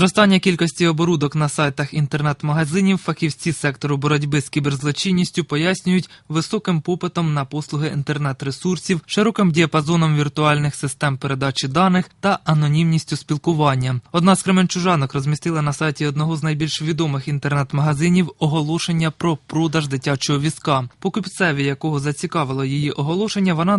Зростання кількості оборудок на сайтах інтернет-магазинів фахівці сектору боротьби з кіберзлочинністю пояснюють високим попитом на послуги інтернет-ресурсів, широким діапазоном віртуальних систем передачі даних та анонімністю спілкування. Одна з кременчужанок розмістила на сайті одного з найбільш відомих інтернет-магазинів оголошення про продаж дитячого візка. Покупцеві, якого зацікавило її оголошення, вона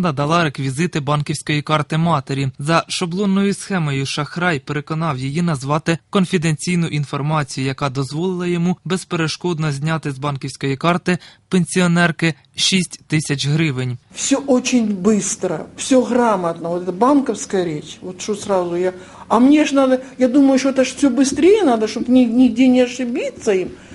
надала реквізити банківської карти матері. За шаблонною схемою шахрай переконав її назвати конфіденційну інформацію, яка дозволила йому безперешкодно зняти з банківської карти пенсіонерки 6 тисяч гривень. Все очень быстро, все грамотно. Вот это банковская речь. Вот что сразу я... А мне же надо, я думаю, что это же все быстрее надо, чтобы нигде не ошибиться им.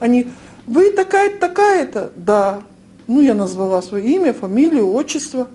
Они, вы такая-то, такая-то? Да. Ну, я назвала свое имя, фамилию, отчество.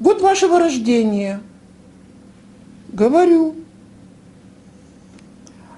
Год вашего рождения. Говорю.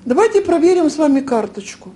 Давайте проверим с вами карточку.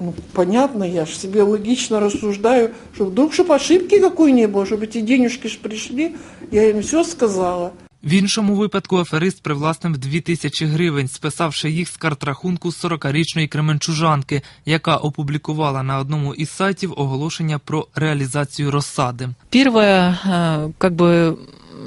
Ну, понятно, я же себе логично рассуждаю, что вдруг, чтобы ошибки какой не было, чтобы эти денежки ж пришли, я им все сказала. В іншому випадку аферист привласнив 2 тисячі гривень, списавши їх з карт рахунку 40-річної кременчужанки, яка опублікувала на одному із сайтів оголошення про реалізацію розсади. Первое, э, как бы,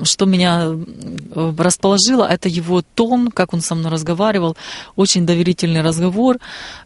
что меня э, расположило, это его тон, как он со мной разговаривал. Очень доверительный разговор.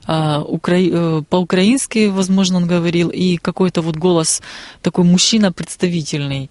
укра- э, По-украински, возможно, он говорил, и какой-то вот голос такой мужчина представительный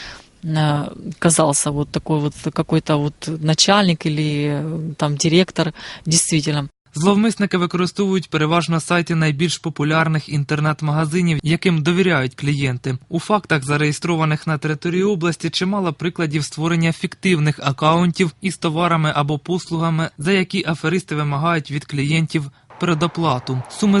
э, казался вот такой вот какой-то вот начальник или э, там директор, действительно. Зловмисники використовують переважно сайти найбільш популярних інтернет-магазинів, яким довіряють клієнти. У фактах, зареєстрованих на території області, чимало прикладів створення фіктивних акаунтів із товарами або послугами, за які аферисти вимагають від клієнтів. Передоплату суми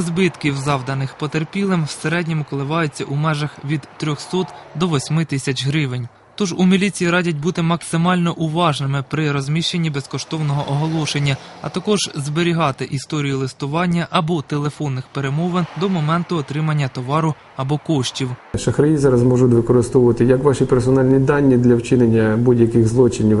збитків, завданих потерпілим, в середньому коливаються у межах від 300 до 8 тисяч гривень. Тож у міліції радять бути максимально уважними при розміщенні безкоштовного оголошення, а також зберігати історію листування або телефонних перемовин до моменту отримання товару або коштів. Шахраї зараз можуть використовувати як ваші персональні дані для вчинення будь-яких злочинів,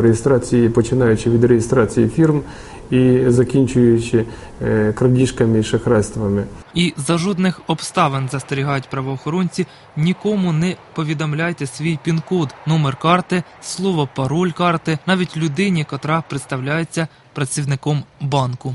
реєстрації, починаючи від реєстрації фірм і закінчуючи е, крадіжками і шахрайствами. І за жодних обставин застерігають правоохоронці нікому не повідомляйте свій пін-код, номер карти, слово пароль карти, навіть людині, котра представляється працівником банку.